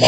死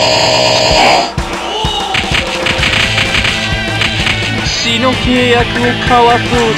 の契約を交わそう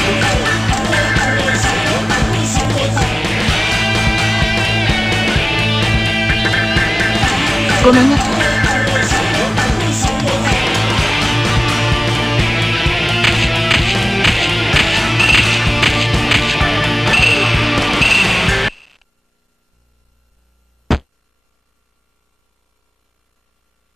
とごめんなさい。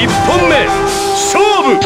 1本目勝負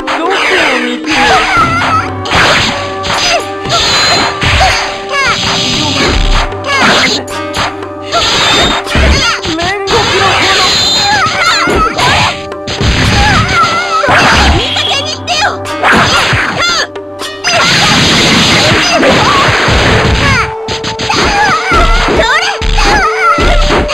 勝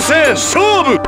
勝負。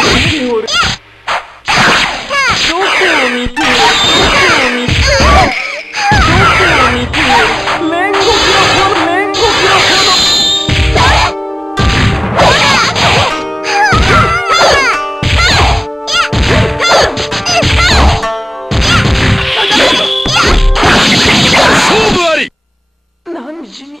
何時に